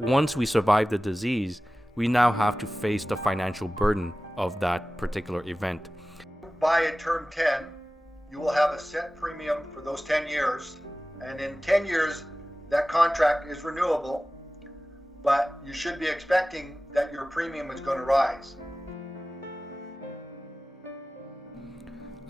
once we survive the disease, we now have to face the financial burden of that particular event. By a term 10, you will have a set premium for those 10 years. And in 10 years, that contract is renewable, but you should be expecting that your premium is going to rise.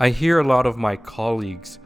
I hear a lot of my colleagues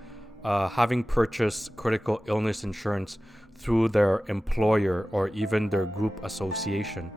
uh, having purchased critical illness insurance through their employer or even their group association.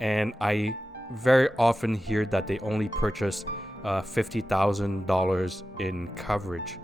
And I very often hear that they only purchase uh, $50,000 in coverage.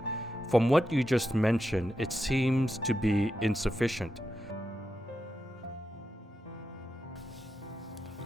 From what you just mentioned, it seems to be insufficient.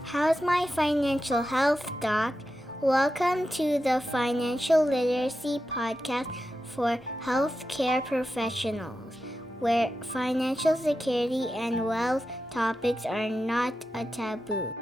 How's my financial health, Doc? Welcome to the Financial Literacy Podcast for Healthcare Professionals, where financial security and wealth topics are not a taboo.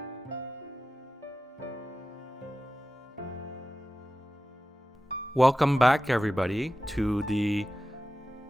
Welcome back, everybody, to the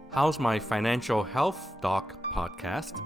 How's My Financial Health Doc podcast.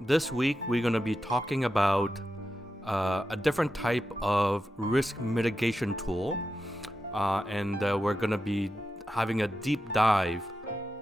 This week, we're going to be talking about uh, a different type of risk mitigation tool, uh, and uh, we're going to be having a deep dive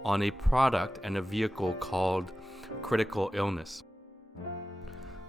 on a product and a vehicle called critical illness.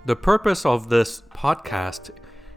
The purpose of this podcast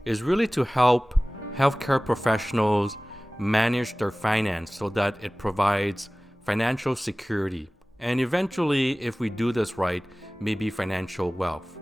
is really to help healthcare professionals manage their finance so that it provides financial security and eventually, if we do this right, maybe financial wealth.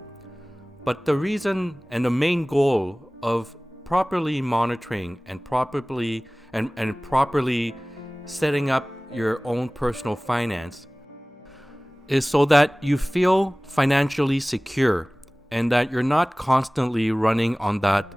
But the reason and the main goal of properly monitoring and properly and, and properly setting up your own personal finance is so that you feel financially secure and that you're not constantly running on that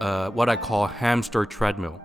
uh, what I call hamster treadmill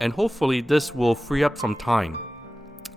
and hopefully this will free up some time,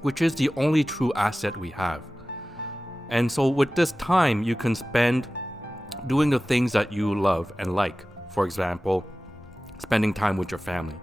which is the only true asset we have. And so with this time, you can spend doing the things that you love and like. For example, spending time with your family.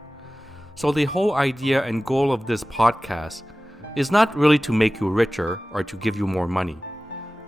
So the whole idea and goal of this podcast is not really to make you richer or to give you more money.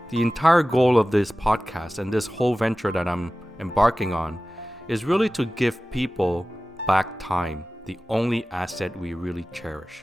The entire goal of this podcast and this whole venture that I'm embarking on is really to give people back time the only asset we really cherish.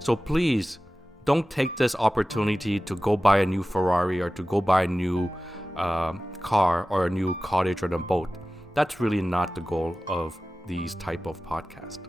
So please don't take this opportunity to go buy a new Ferrari or to go buy a new uh, car or a new cottage or a boat. That's really not the goal of these type of podcast.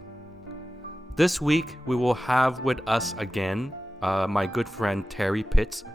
This week we will have with us again uh, my good friend Terry Pitts,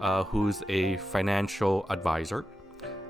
uh, who's a financial advisor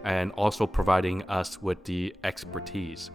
and also providing us with the expertise.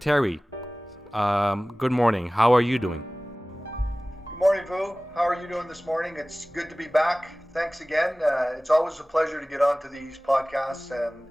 Terry, um, good morning. How are you doing? Good morning, Vu. How are you doing this morning? It's good to be back. Thanks again. Uh, it's always a pleasure to get onto these podcasts and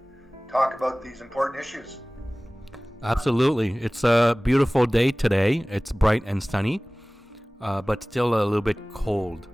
talk about these important issues. Absolutely. It's a beautiful day today. It's bright and sunny, uh, but still a little bit cold.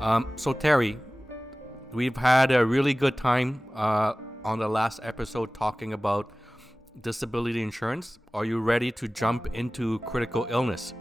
Um, so, Terry, we've had a really good time uh, on the last episode talking about disability insurance. Are you ready to jump into critical illness?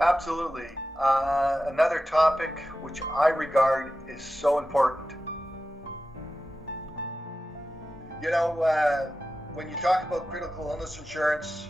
Absolutely. Uh, another topic which I regard is so important. You know, uh, when you talk about critical illness insurance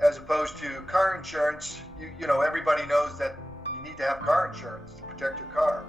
as opposed to car insurance, you, you know, everybody knows that you need to have car insurance to protect your car.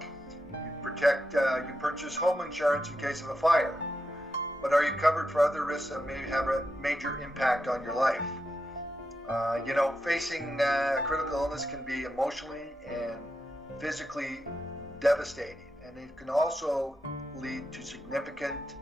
You protect, uh, you purchase home insurance in case of a fire but are you covered for other risks that may have a major impact on your life? Uh, you know, facing uh, critical illness can be emotionally and physically devastating, and it can also lead to significant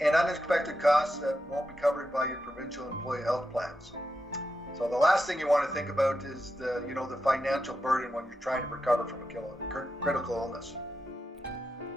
and unexpected costs that won't be covered by your provincial employee health plans. So the last thing you want to think about is the you know the financial burden when you're trying to recover from a critical illness.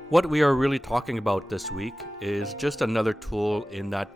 What we are really talking about this week is just another tool in that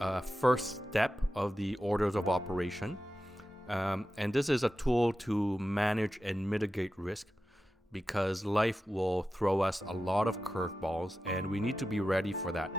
uh, first step of the orders of operation. Um, and this is a tool to manage and mitigate risk because life will throw us a lot of curveballs and we need to be ready for that.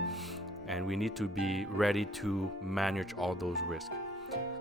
And we need to be ready to manage all those risks.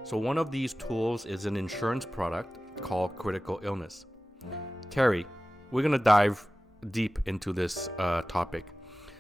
So, one of these tools is an insurance product called critical illness. Terry, we're going to dive deep into this uh, topic.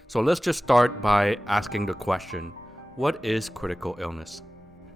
So let's just start by asking the question what is critical illness?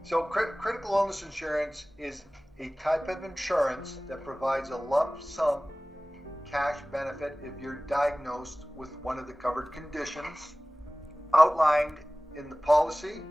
So, cri- critical illness insurance is a type of insurance that provides a lump sum cash benefit if you're diagnosed with one of the covered conditions outlined in the policy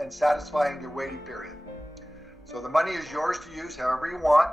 and satisfying your waiting period. So the money is yours to use however you want.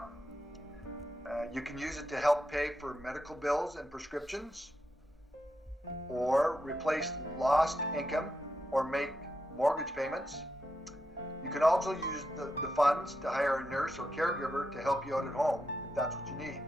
Uh, you can use it to help pay for medical bills and prescriptions, or replace lost income, or make mortgage payments. You can also use the, the funds to hire a nurse or caregiver to help you out at home if that's what you need.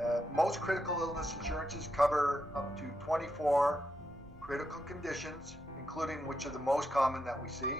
Uh, most critical illness insurances cover up to 24 critical conditions, including which are the most common that we see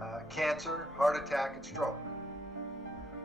uh, cancer, heart attack, and stroke.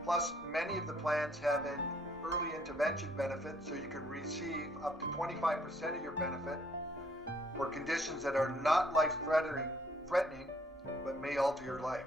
Plus, many of the plans have an early intervention benefit, so you can receive up to 25% of your benefit for conditions that are not life threatening, threatening but may alter your life.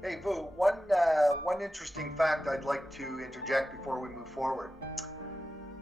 Hey, Vu, one, uh, one interesting fact I'd like to interject before we move forward.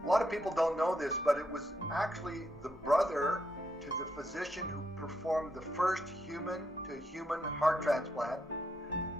A lot of people don't know this, but it was actually the brother to the physician who performed the first human to human heart transplant,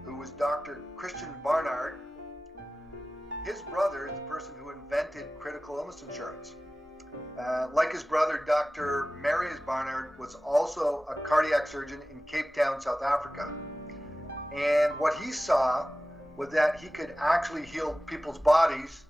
who was Dr. Christiaan Barnard. His brother is the person who invented critical illness insurance. Uh, like his brother, Dr. Marius Barnard was also a cardiac surgeon in Cape Town, South Africa. And what he saw was that he could actually heal people's bodies,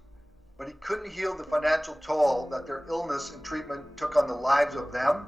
but he couldn't heal the financial toll that their illness and treatment took on the lives of them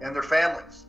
and their families.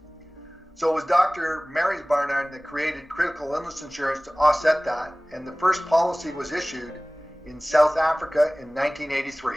So it was Dr. Marius Barnard that created critical illness insurance to offset that, and the first policy was issued in South Africa in 1983.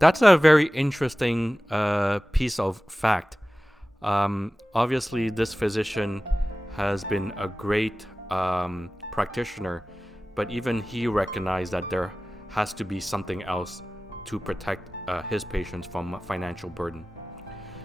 That's a very interesting uh, piece of fact. Um, obviously, this physician has been a great um, practitioner, but even he recognized that there has to be something else to protect uh, his patients from financial burden.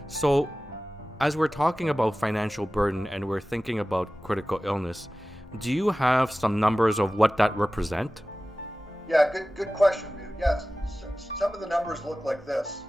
So, as we're talking about financial burden and we're thinking about critical illness, do you have some numbers of what that represent? Yeah, good good question. Yes, some of the numbers look like this.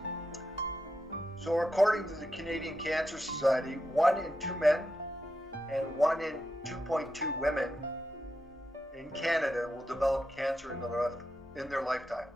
So, according to the Canadian Cancer Society, one in two men and one in 2.2 women in Canada will develop cancer in their, in their lifetime.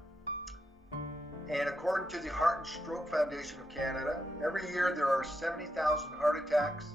And according to the Heart and Stroke Foundation of Canada, every year there are 70,000 heart attacks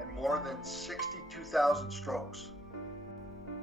and more than 62,000 strokes.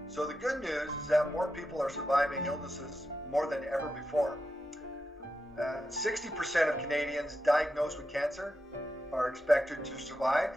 So the good news is that more people are surviving illnesses more than ever before. Uh, 60% of Canadians diagnosed with cancer are expected to survive.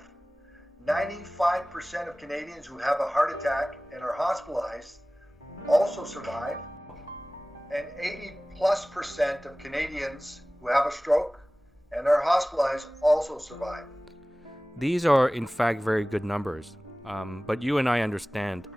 95% of Canadians who have a heart attack and are hospitalized also survive and 80 plus percent of Canadians who have a stroke and are hospitalized also survive. These are, in fact, very good numbers. Um, but you and I understand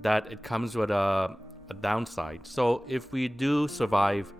that it comes with a, a downside. So, if we do survive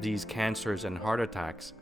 these cancers and heart attacks,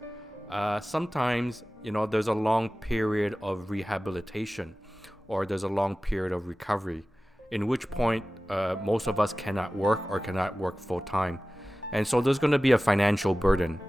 uh, sometimes you know there's a long period of rehabilitation or there's a long period of recovery in which point uh, most of us cannot work or cannot work full time and so there's going to be a financial burden.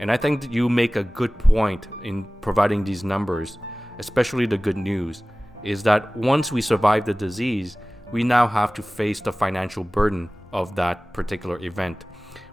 And I think that you make a good point in providing these numbers, especially the good news, is that once we survive the disease, we now have to face the financial burden of that particular event,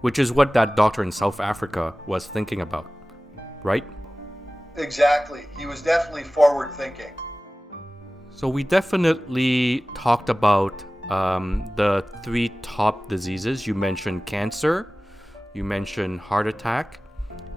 which is what that doctor in South Africa was thinking about, right? Exactly. He was definitely forward thinking. So we definitely talked about um, the three top diseases. You mentioned cancer, you mentioned heart attack,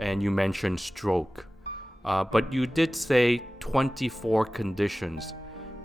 and you mentioned stroke. Uh, but you did say 24 conditions.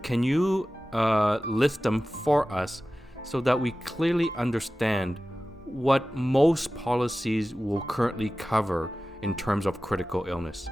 Can you uh, list them for us so that we clearly understand what most policies will currently cover in terms of critical illness?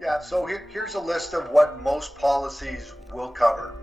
Yeah, so here, here's a list of what most policies will cover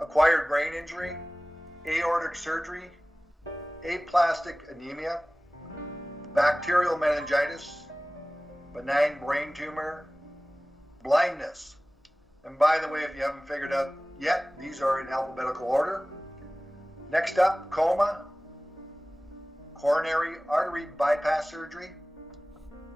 acquired brain injury, aortic surgery, aplastic anemia, bacterial meningitis, benign brain tumor, blindness. And by the way, if you haven't figured out yet, these are in alphabetical order. Next up, coma, coronary artery bypass surgery,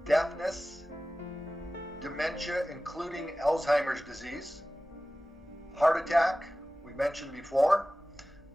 deafness, dementia, including Alzheimer's disease, heart attack, we mentioned before,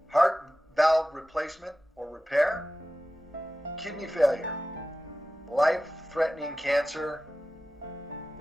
heart valve replacement or repair, kidney failure, life threatening cancer,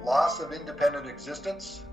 loss of independent existence,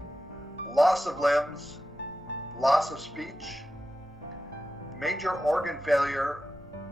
loss of limbs, loss of speech, major organ failure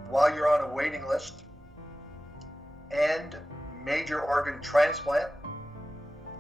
while you're on a waiting list, and major organ transplant,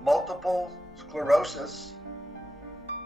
multiple sclerosis,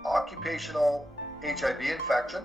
occupational HIV infection,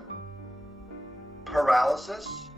paralysis,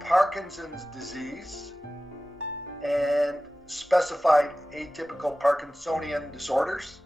Parkinson's disease, and specified atypical Parkinsonian disorders,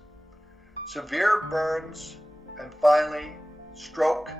severe burns, and finally, stroke,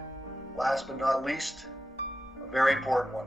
last but not least, a very important one.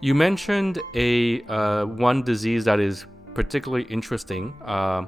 You mentioned a uh, one disease that is particularly interesting. Uh,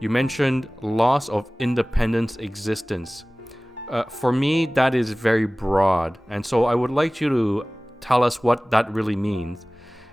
you mentioned loss of independence existence. Uh, for me, that is very broad, and so I would like you to tell us what that really means.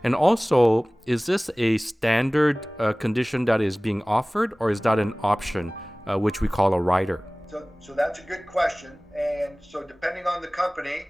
And also, is this a standard uh, condition that is being offered, or is that an option, uh, which we call a rider? So, so that's a good question. And so, depending on the company,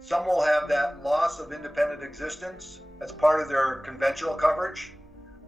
some will have that loss of independent existence as part of their conventional coverage.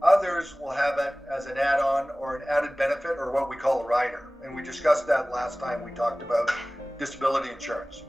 Others will have it as an add on or an added benefit or what we call a rider. And we discussed that last time we talked about disability insurance.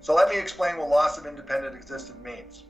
So, let me explain what loss of independent existence means.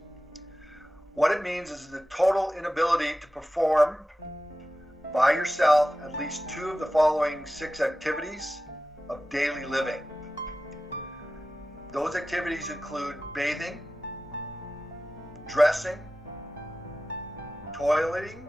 What it means is the total inability to perform by yourself at least two of the following six activities of daily living. Those activities include bathing, dressing, toileting,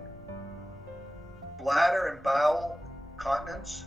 bladder and bowel continence,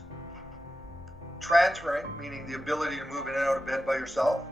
transferring, meaning the ability to move in and out of bed by yourself,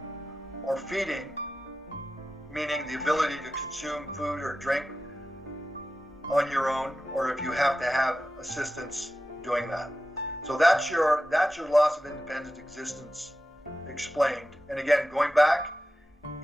or feeding, meaning the ability to consume food or drink on your own, or if you have to have assistance doing that. So that's your that's your loss of independent existence explained. And again, going back,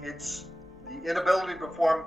it's the inability to perform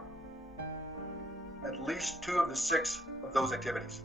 at least two of the six of those activities.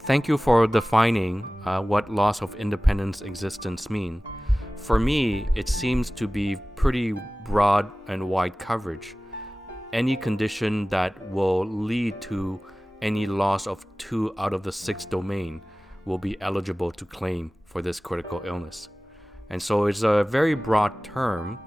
Thank you for defining uh, what loss of independence existence mean. For me, it seems to be pretty broad and wide coverage. Any condition that will lead to any loss of two out of the six domain will be eligible to claim for this critical illness. And so it's a very broad term,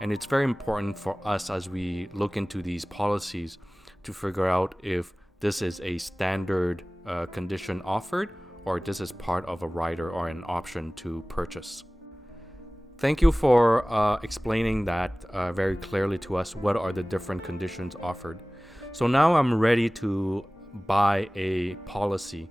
and it's very important for us as we look into these policies to figure out if this is a standard uh, condition offered or this is part of a rider or an option to purchase. Thank you for uh, explaining that uh, very clearly to us. What are the different conditions offered? So now I'm ready to buy a policy.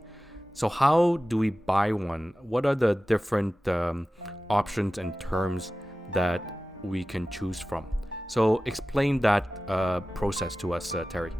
So, how do we buy one? What are the different um, options and terms that we can choose from? So, explain that uh, process to us, uh, Terry.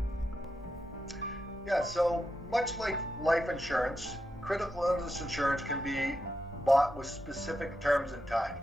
Yeah, so much like life insurance, critical illness insurance can be bought with specific terms and time.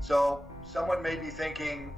So someone may be thinking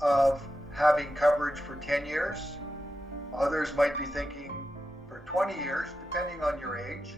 of having coverage for 10 years. Others might be thinking 20 years, depending on your age.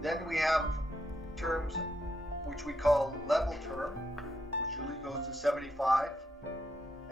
Then we have terms which we call level term, which usually goes to 75.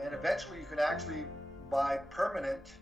And eventually you can actually buy permanent,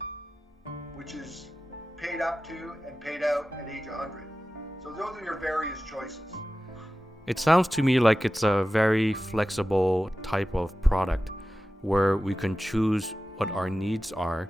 which is paid up to and paid out at age 100. So those are your various choices. It sounds to me like it's a very flexible type of product where we can choose what our needs are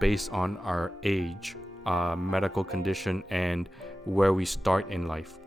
based on our age, uh, medical condition, and where we start in life.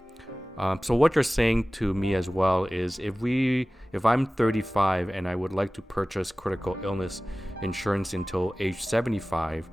Um, so what you're saying to me as well is if we if I'm 35 and I would like to purchase critical illness insurance until age 75,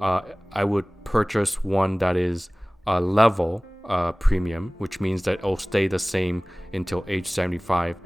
uh, I would purchase one that is a level uh, premium, which means that it'll stay the same until age 75.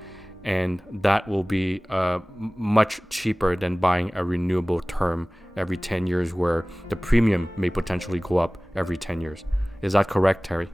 And that will be uh, much cheaper than buying a renewable term every 10 years, where the premium may potentially go up every 10 years. Is that correct, Terry?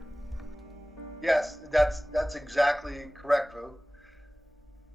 Yes, that's that's exactly correct, Vu.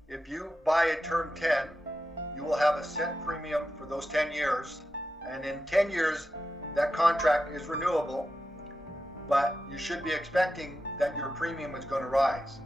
If you buy a term 10, you will have a set premium for those 10 years. And in 10 years, that contract is renewable, but you should be expecting that your premium is going to rise.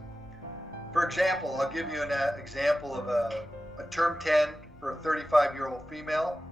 For example, I'll give you an uh, example of a, a term 10 for a 35 year old female,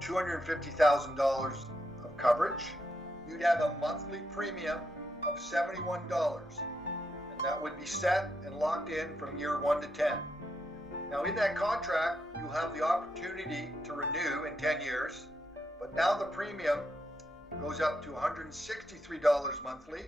$250,000 of coverage. You'd have a monthly premium of $71, and that would be set and locked in from year 1 to 10. Now, in that contract, you'll have the opportunity to renew in 10 years, but now the premium goes up to $163 monthly.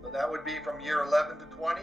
So that would be from year 11 to 20.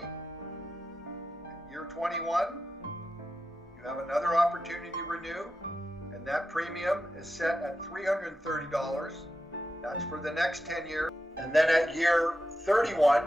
Year 21, you have another opportunity to renew, and that premium is set at $330. That's for the next 10 years. And then at year 31,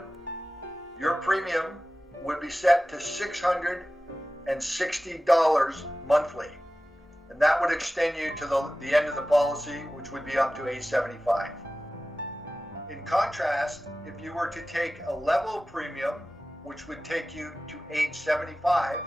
your premium would be set to $660 monthly. And that would extend you to the, the end of the policy, which would be up to age 75. In contrast, if you were to take a level premium which would take you to age 75,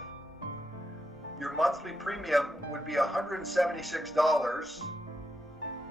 your monthly premium would be $176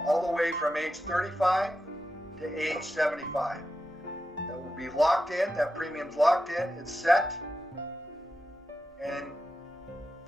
all the way from age 35 to age 75. That will be locked in, that premium's locked in, it's set, and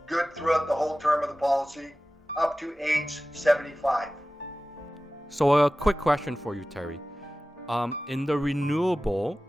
good throughout the whole term of the policy up to age 75. So, a quick question for you, Terry. Um, in the renewable,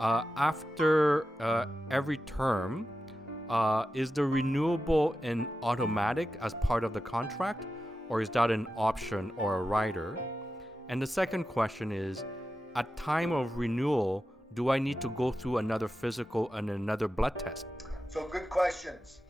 uh, after uh, every term, uh, is the renewable an automatic as part of the contract, or is that an option or a rider? And the second question is, at time of renewal, do I need to go through another physical and another blood test? So good questions.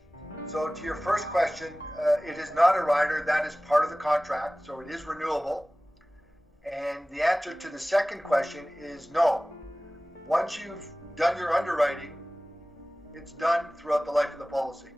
So to your first question, uh, it is not a rider. That is part of the contract. So it is renewable. And the answer to the second question is no once you've done your underwriting, it's done throughout the life of the policy.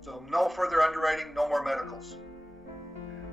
So no further underwriting, no more medicals.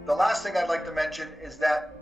The last thing I'd like to mention is that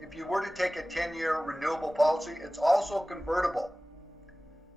if you were to take a 10 year renewable policy, it's also convertible.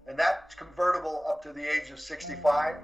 And that's convertible up to the age of 65,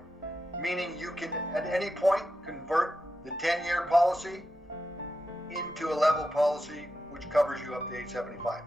meaning you can at any point convert the 10 year policy into a level policy which covers you up to age 75.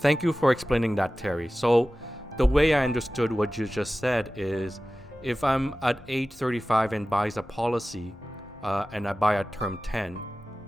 Thank you for explaining that, Terry. So, the way I understood what you just said is if I'm at age 35 and buys a policy uh, and I buy a term 10,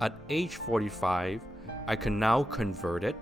at age 45, I can now convert it.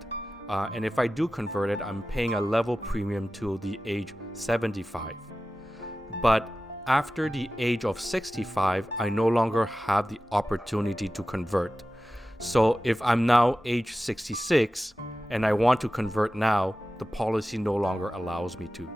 Uh, and if I do convert it, I'm paying a level premium to the age 75. But after the age of 65, I no longer have the opportunity to convert. So if I'm now age 66 and I want to convert now, the policy no longer allows me to.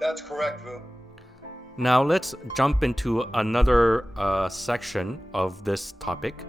That's correct, Vu. Now let's jump into another uh, section of this topic.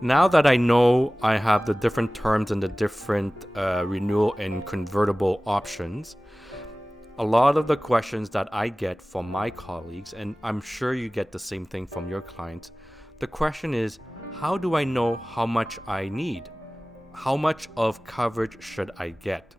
Now that I know I have the different terms and the different uh, renewal and convertible options, a lot of the questions that I get from my colleagues, and I'm sure you get the same thing from your clients, the question is how do I know how much I need? How much of coverage should I get?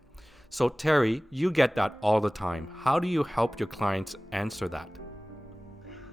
So, Terry, you get that all the time. How do you help your clients answer that?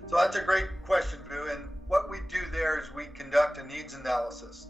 So, that's a great question, Vu. And what we do there is we conduct a needs analysis.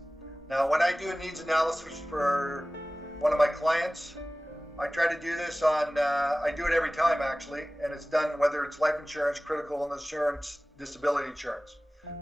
Now, when I do a needs analysis for one of my clients, I try to do this on, uh, I do it every time actually, and it's done whether it's life insurance, critical illness insurance, disability insurance.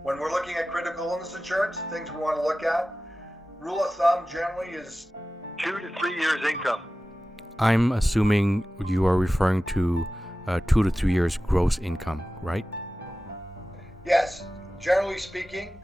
When we're looking at critical illness insurance, things we want to look at, rule of thumb generally is two to three years income. I'm assuming you are referring to uh, two to three years gross income, right? Yes, generally speaking,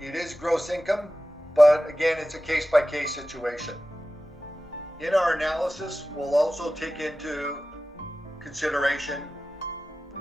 it is gross income, but again, it's a case by case situation. In our analysis, we'll also take into consideration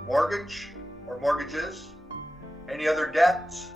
mortgage or mortgages, any other debts,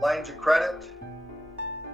lines of credit,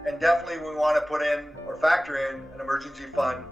and definitely we want to put in or factor in an emergency fund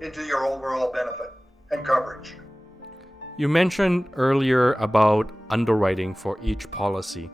into your overall benefit and coverage. You mentioned earlier about underwriting for each policy,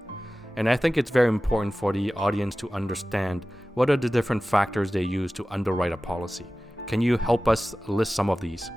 and I think it's very important for the audience to understand what are the different factors they use to underwrite a policy. Can you help us list some of these?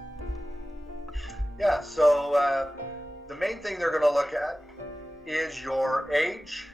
Yeah, so uh, the main thing they're going to look at is your age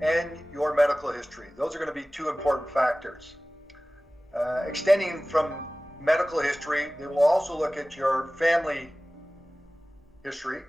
and your medical history. Those are going to be two important factors. Uh, extending from medical history, they will also look at your family history,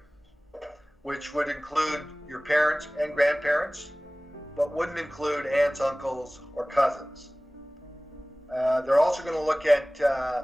which would include your parents and grandparents, but wouldn't include aunts, uncles, or cousins. Uh, they're also going to look at uh,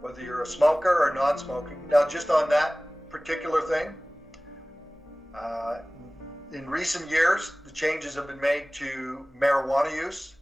whether you're a smoker or non smoking. Now, just on that particular thing, uh, in recent years, the changes have been made to marijuana use,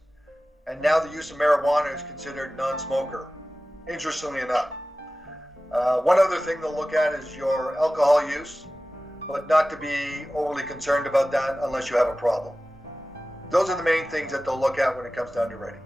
and now the use of marijuana is considered non smoker, interestingly enough. Uh, one other thing they'll look at is your alcohol use, but not to be overly concerned about that unless you have a problem. Those are the main things that they'll look at when it comes to underwriting.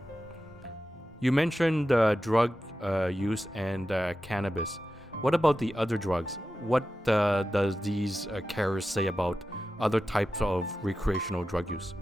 You mentioned uh, drug uh, use and uh, cannabis. What about the other drugs? What uh, does these uh, carriers say about other types of recreational drug use?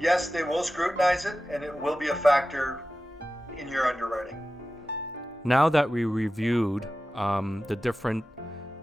Yes, they will scrutinize it, and it will be a factor in your underwriting. Now that we reviewed um, the different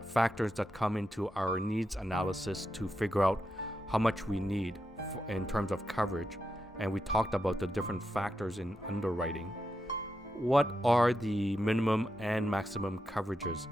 factors that come into our needs analysis to figure out how much we need in terms of coverage, and we talked about the different factors in underwriting. What are the minimum and maximum coverages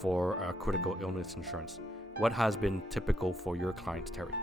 for uh, critical illness insurance? What has been typical for your clients, Terry?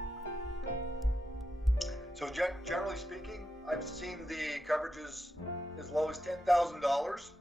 So, generally speaking, I've seen the coverages as low as ten thousand dollars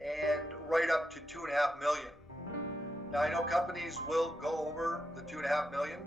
and right up to two and a half million. Now, I know companies will go over the two and a half million,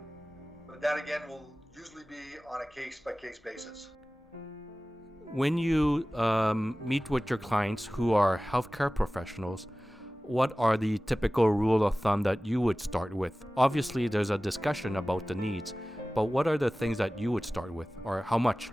but that again will usually be on a case by case basis. When you um, meet with your clients who are healthcare professionals, what are the typical rule of thumb that you would start with? Obviously, there's a discussion about the needs, but what are the things that you would start with, or how much?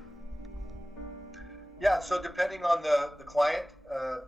Yeah, so depending on the, the client, uh,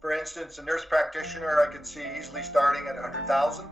for instance, a nurse practitioner I could see easily starting at 100,000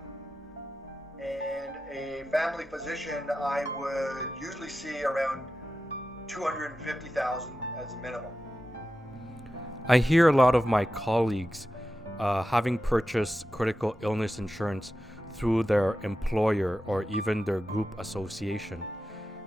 and a family physician I would usually see around 250,000 as a minimum. I hear a lot of my colleagues uh, having purchased critical illness insurance through their employer or even their group association.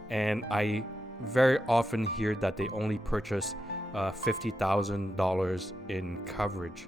And I very often hear that they only purchase uh, $50,000 in coverage.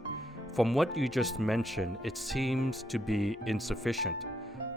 From what you just mentioned, it seems to be insufficient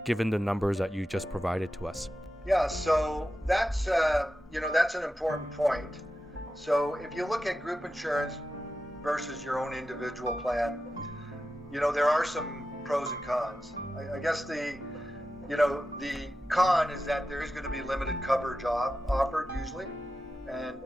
given the numbers that you just provided to us. Yeah, so that's uh, you know that's an important point. So if you look at group insurance versus your own individual plan, you know there are some pros and cons. I, I guess the you know the con is that there is going to be limited coverage offered usually, and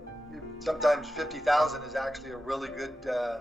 sometimes fifty thousand is actually a really good. Uh,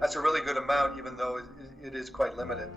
that's a really good amount, even though it, it is quite limited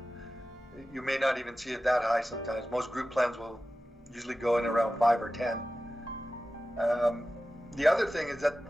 you may not even see it that high sometimes. Most group plans will usually go in around five or ten. Um, the other thing is that,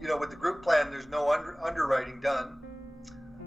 you know, with the group plan, there's no under, underwriting done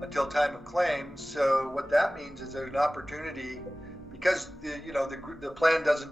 until time of claim. So what that means is there's an opportunity because the you know the the plan doesn't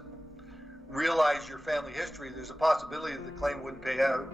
realize your family history. There's a possibility that the claim wouldn't pay out.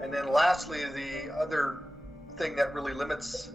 And then lastly, the other thing that really limits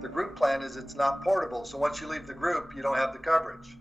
the group plan is it's not portable. So once you leave the group, you don't have the coverage.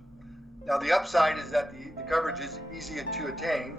Now, the upside is that the, the coverage is easy to attain,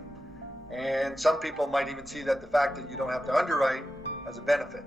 and some people might even see that the fact that you don't have to underwrite as a benefit.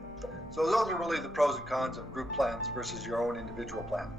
So those are really the pros and cons of group plans versus your own individual plan.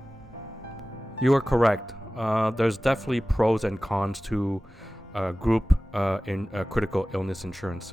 You are correct. Uh, there's definitely pros and cons to uh, group uh, in uh, critical illness insurance.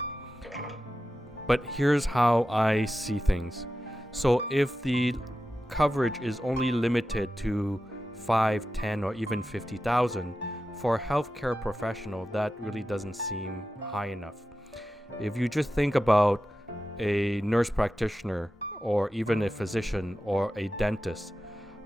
But here's how I see things. So if the coverage is only limited to 5, 10, or even 50,000, for a healthcare professional, that really doesn't seem high enough. If you just think about a nurse practitioner or even a physician or a dentist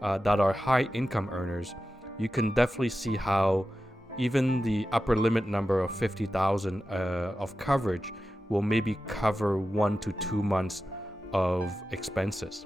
uh, that are high income earners, you can definitely see how even the upper limit number of 50,000 uh, of coverage will maybe cover one to two months of expenses.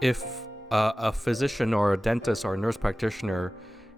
If uh, a physician or a dentist or a nurse practitioner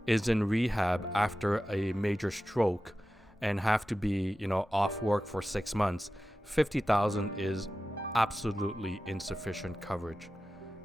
is in rehab after a major stroke and have to be, you know, off work for 6 months, 50,000 is absolutely insufficient coverage.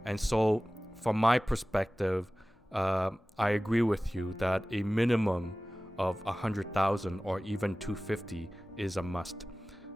And so from my perspective, uh, I agree with you that a minimum of 100,000 or even 250 is a must.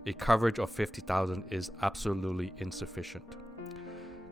A coverage of 50,000 is absolutely insufficient.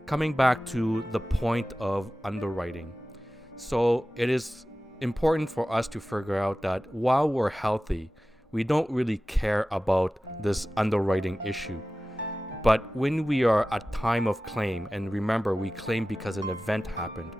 Coming back to the point of underwriting. So it is important for us to figure out that while we're healthy, we don't really care about this underwriting issue. But when we are at time of claim, and remember we claim because an event happened,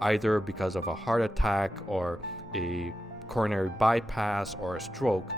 either because of a heart attack or a coronary bypass or a stroke,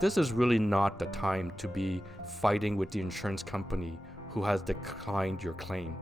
this is really not the time to be fighting with the insurance company who has declined your claim.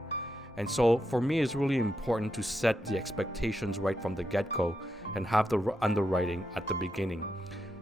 And so for me, it's really important to set the expectations right from the get go and have the underwriting at the beginning.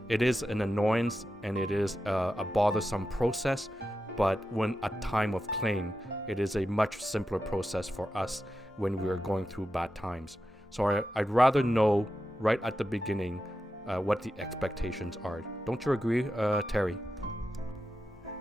It is an annoyance and it is a, a bothersome process, but when at time of claim, it is a much simpler process for us when we are going through bad times. So I, would rather know right at the beginning uh, what the expectations are. Don't you agree, uh, Terry?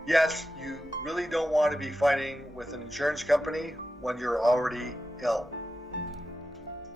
Yes, you really don't want to be fighting with an insurance company when you're already ill.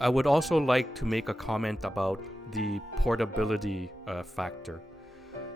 I would also like to make a comment about the portability uh, factor.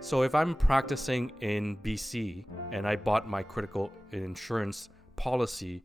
So, if I'm practicing in BC and I bought my critical insurance policy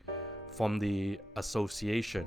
from the association,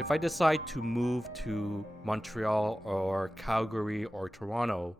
if I decide to move to Montreal or Calgary or Toronto,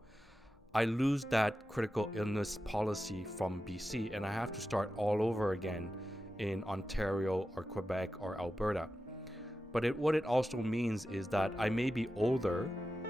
I lose that critical illness policy from BC and I have to start all over again in Ontario or Quebec or Alberta. But it, what it also means is that I may be older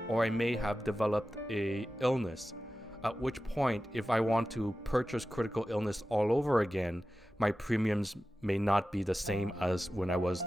or I may have developed a illness. At which point, if I want to purchase critical illness all over again, my premiums may not be the same as when I was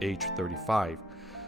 age 35.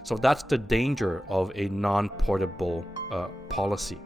So that's the danger of a non portable uh, policy.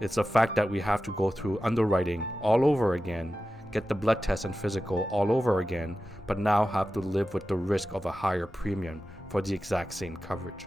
It's the fact that we have to go through underwriting all over again, get the blood test and physical all over again, but now have to live with the risk of a higher premium for the exact same coverage.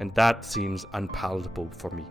And that seems unpalatable for me.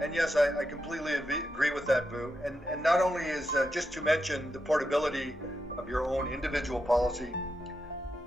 And yes, I, I completely agree with that, Vu. And, and not only is, uh, just to mention the portability of your own individual policy,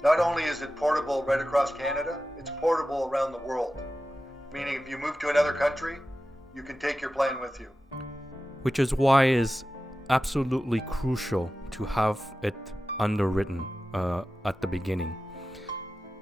not only is it portable right across Canada, it's portable around the world. Meaning, if you move to another country, you can take your plan with you. Which is why it's absolutely crucial to have it underwritten uh, at the beginning.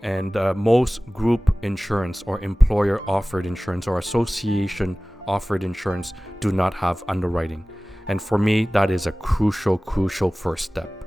And uh, most group insurance or employer offered insurance or association offered insurance do not have underwriting. And for me, that is a crucial, crucial first step.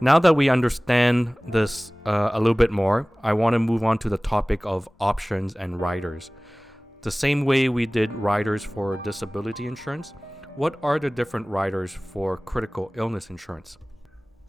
Now that we understand this uh, a little bit more, I want to move on to the topic of options and riders. The same way we did riders for disability insurance, what are the different riders for critical illness insurance?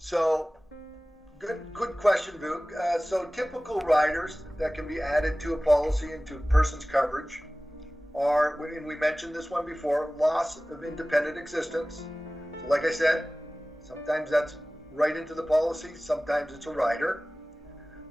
So, good good question, Vuk. Uh, so, typical riders that can be added to a policy and to a person's coverage are, and we mentioned this one before, loss of independent existence. So, like I said, sometimes that's right into the policy. Sometimes it's a rider.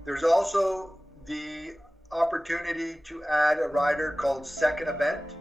There's also the opportunity to add a rider called second event,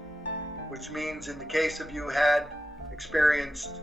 which means in the case of you had experienced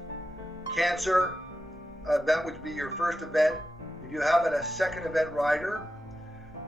cancer, that would be your first event. If you have a second event rider,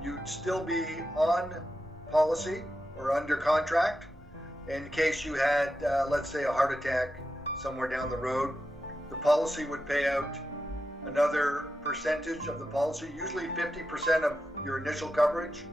you'd still be on policy or under contract. In case you had, uh, let's say, a heart attack somewhere down the road, the policy would pay out another percentage of the policy, usually 50% of your initial coverage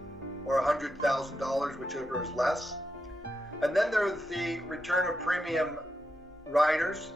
or $100,000, whichever is less. And then there's the return of premium riders,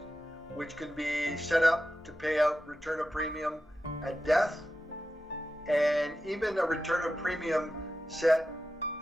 which can be set up to pay out return of premium at death and even a return of premium set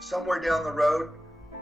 somewhere down the road.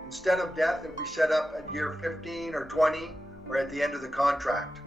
Instead of death, it would be set up at year 15 or 20 or at the end of the contract.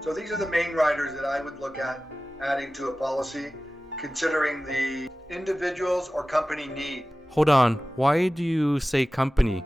So these are the main riders that I would look at adding to a policy, considering the individuals or company need. Hold on. Why do you say company?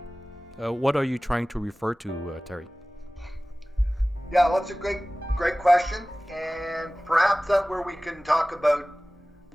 Uh, what are you trying to refer to, uh, Terry? Yeah, well, that's a great, great question, and perhaps that where we can talk about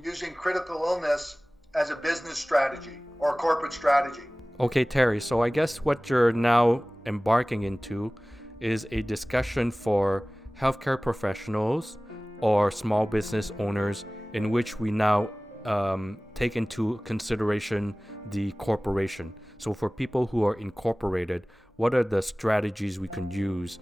using critical illness as a business strategy or corporate strategy. Okay, Terry. So I guess what you're now embarking into is a discussion for healthcare professionals or small business owners in which we now um, take into consideration the corporation. So, for people who are incorporated, what are the strategies we can use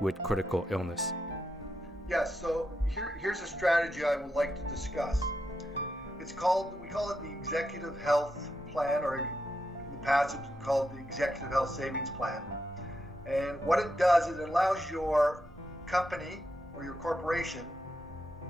with critical illness? Yes, so here, here's a strategy I would like to discuss. It's called, we call it the Executive Health Plan, or in the past it's called the Executive Health Savings Plan. And what it does is it allows your company or your corporation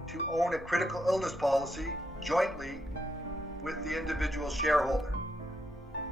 to own a critical illness policy jointly with the individual shareholder.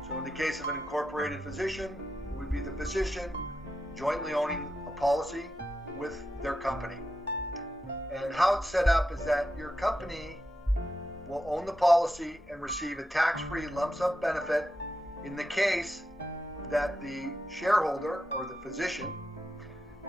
So, in the case of an incorporated physician, it would be the physician jointly owning a policy with their company. And how it's set up is that your company will own the policy and receive a tax free lump sum benefit in the case that the shareholder or the physician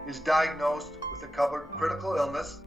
is diagnosed with a covered critical illness.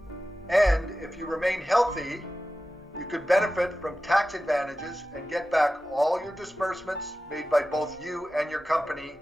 And if you remain healthy, you could benefit from tax advantages and get back all your disbursements made by both you and your company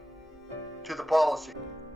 to the policy.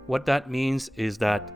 What that means is that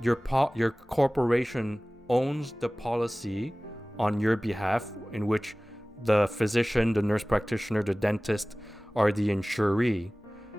your po- your corporation owns the policy on your behalf in which the physician, the nurse practitioner, the dentist are the insuree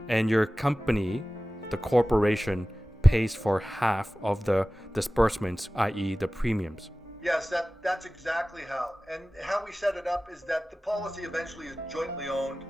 and your company, the corporation pays for half of the disbursements, i.e., the premiums. Yes, that, that's exactly how. And how we set it up is that the policy eventually is jointly owned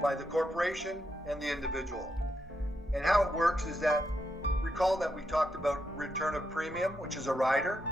by the corporation and the individual. And how it works is that recall that we talked about return of premium, which is a rider.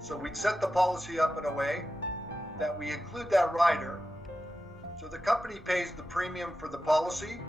So we'd set the policy up in a way that we include that rider. So the company pays the premium for the policy,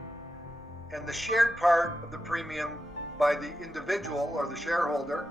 and the shared part of the premium by the individual or the shareholder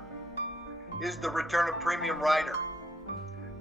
is the return of premium rider.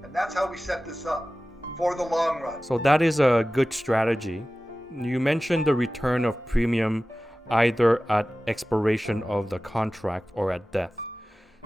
And that's how we set this up for the long run. So that is a good strategy. You mentioned the return of premium either at expiration of the contract or at death.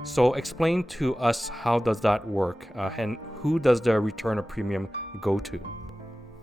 So explain to us how does that work uh, and who does the return of premium go to?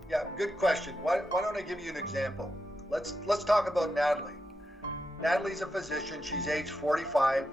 Yeah, good question. Why, why don't I give you an example? Let's let's talk about Natalie. Natalie's a physician. She's age 45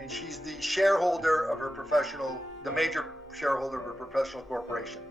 and she's the shareholder of her professional, the major shareholder of her professional corporation.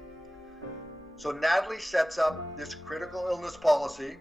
So Natalie sets up this critical illness policy,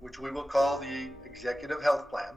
which we will call the Executive Health Plan,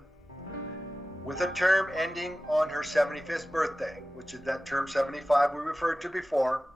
with a term ending on her 75th birthday, which is that term 75 we referred to before.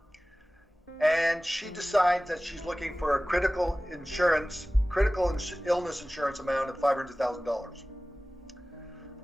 And she decides that she's looking for a critical insurance, critical illness insurance amount of $500,000.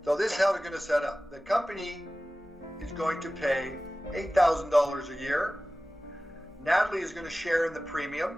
So this is how they're going to set up. The company is going to pay $8,000 a year. Natalie is going to share in the premium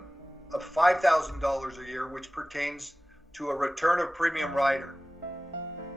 of $5,000 a year, which pertains to a return of premium rider.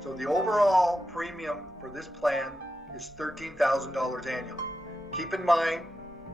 So the overall premium for this plan is $13,000 annually. Keep in mind,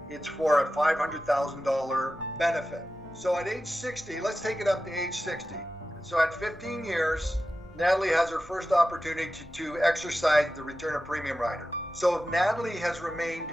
it's for a $500,000 benefit. So at age 60, let's take it up to age 60. So at 15 years, Natalie has her first opportunity to, to exercise the return of premium rider. So if Natalie has remained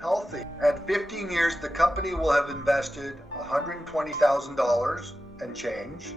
healthy, at 15 years, the company will have invested $120,000 and change.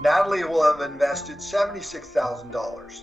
Natalie will have invested $76,000.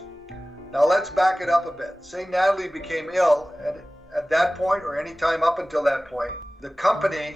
Now let's back it up a bit. Say Natalie became ill at, at that point or any time up until that point, the company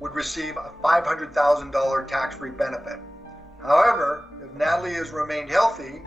would receive a $500,000 tax free benefit. However, if Natalie has remained healthy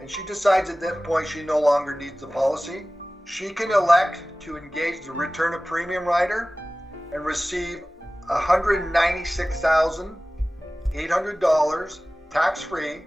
and she decides at that point she no longer needs the policy, she can elect to engage the return of premium rider and receive $196,800 tax free,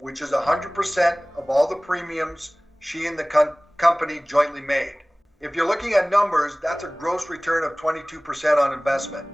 which is 100% of all the premiums she and the com- company jointly made. If you're looking at numbers, that's a gross return of 22% on investment.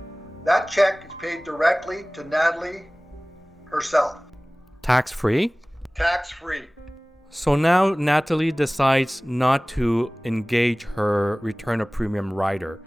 That check is paid directly to Natalie herself. Tax free? Tax free. So now Natalie decides not to engage her return of premium rider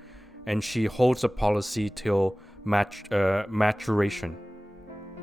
and she holds the policy till mat- uh, maturation,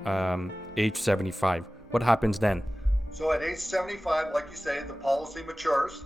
um, age 75. What happens then? So at age 75, like you say, the policy matures.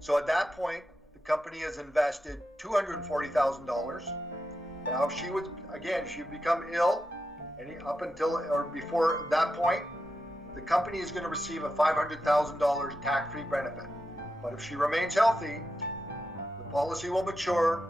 So at that point, the company has invested $240,000. Now, if she would, again, she would become ill any up until or before that point, the company is going to receive a $500,000 tax-free benefit. But if she remains healthy, the policy will mature.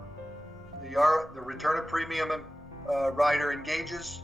the, R, the return of premium uh, rider engages.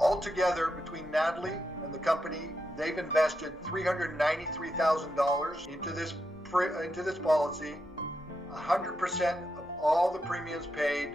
Altogether, between Natalie and the company, they've invested $393,000 into this into this policy. 100% of all the premiums paid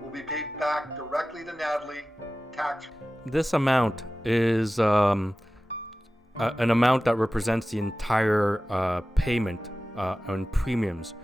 will be paid back directly to Natalie, tax. This amount is um, a, an amount that represents the entire uh, payment uh, on premiums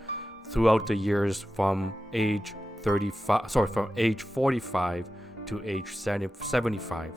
throughout the years from age 35 sorry from age 45 to age 75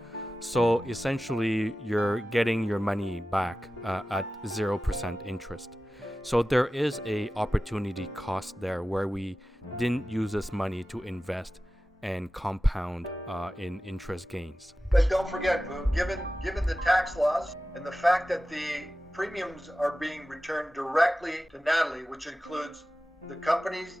so essentially you're getting your money back uh, at 0% interest so there is a opportunity cost there where we didn't use this money to invest and compound uh, in interest gains. But don't forget, given given the tax laws and the fact that the premiums are being returned directly to Natalie, which includes the company's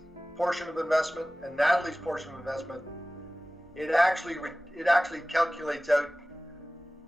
portion of investment and Natalie's portion of investment, it actually it actually calculates out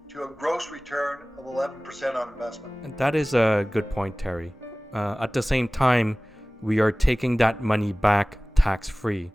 to a gross return of 11% on investment. And that is a good point, Terry. Uh, at the same time, we are taking that money back tax free,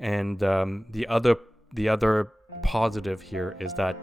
and um, the other the other positive here is that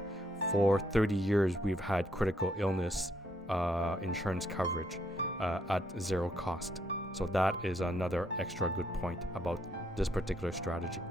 for 30 years we've had critical illness uh, insurance coverage uh, at zero cost. So that is another extra good point about this particular strategy.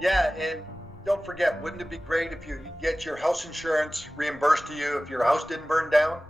Yeah, and don't forget, wouldn't it be great if you get your house insurance reimbursed to you if your house didn't burn down?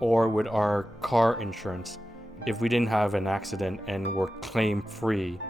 Or with our car insurance, if we didn't have an accident and were claim free,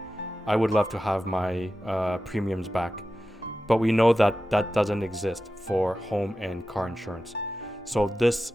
I would love to have my uh, premiums back. But we know that that doesn't exist for home and car insurance. So, this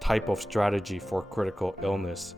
type of strategy for critical illness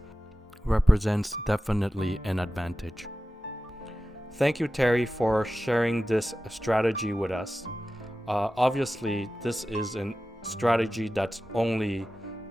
represents definitely an advantage. Thank you, Terry, for sharing this strategy with us. Uh, obviously, this is a strategy that's only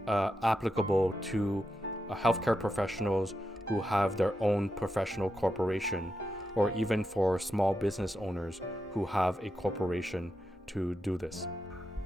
uh, applicable to uh, healthcare professionals who have their own professional corporation, or even for small business owners who have a corporation to do this.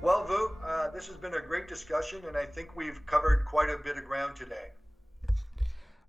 Well, Vu, uh, this has been a great discussion, and I think we've covered quite a bit of ground today.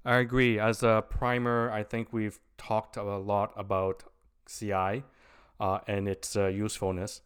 I agree. As a primer, I think we've talked a lot about CI uh, and its uh, usefulness.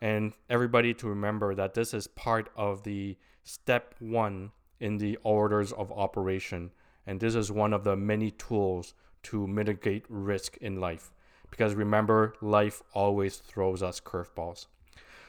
And everybody to remember that this is part of the step one in the orders of operation. And this is one of the many tools to mitigate risk in life. Because remember, life always throws us curveballs.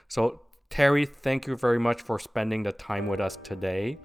So, Terry, thank you very much for spending the time with us today.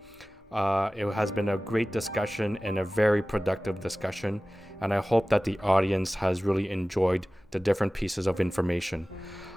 Uh, it has been a great discussion and a very productive discussion, and I hope that the audience has really enjoyed the different pieces of information.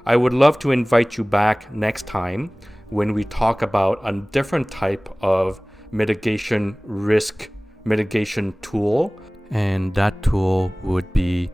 I would love to invite you back next time when we talk about a different type of mitigation risk mitigation tool. And that tool would be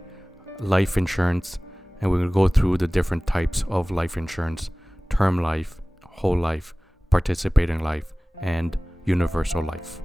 life insurance. And going to go through the different types of life insurance term life, whole life, participating life, and universal life.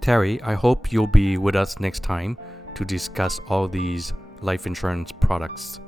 Terry, I hope you'll be with us next time to discuss all these life insurance products.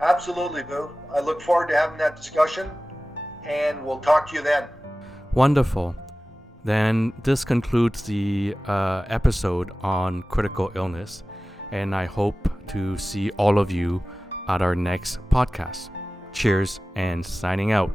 Absolutely, Vu. I look forward to having that discussion, and we'll talk to you then. Wonderful. Then this concludes the uh, episode on critical illness, and I hope to see all of you at our next podcast. Cheers and signing out.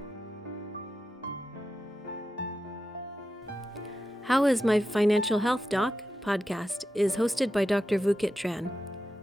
How is My Financial Health Doc podcast is hosted by Dr. Vukit Tran.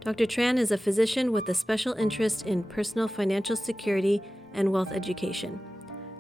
Dr. Tran is a physician with a special interest in personal financial security and wealth education.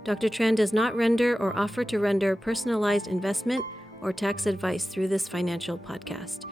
Dr. Tran does not render or offer to render personalized investment or tax advice through this financial podcast.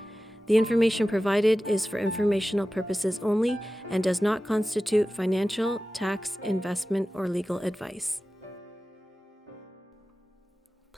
The information provided is for informational purposes only and does not constitute financial, tax, investment, or legal advice.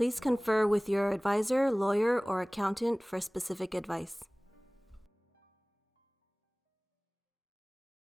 Please confer with your advisor, lawyer, or accountant for specific advice.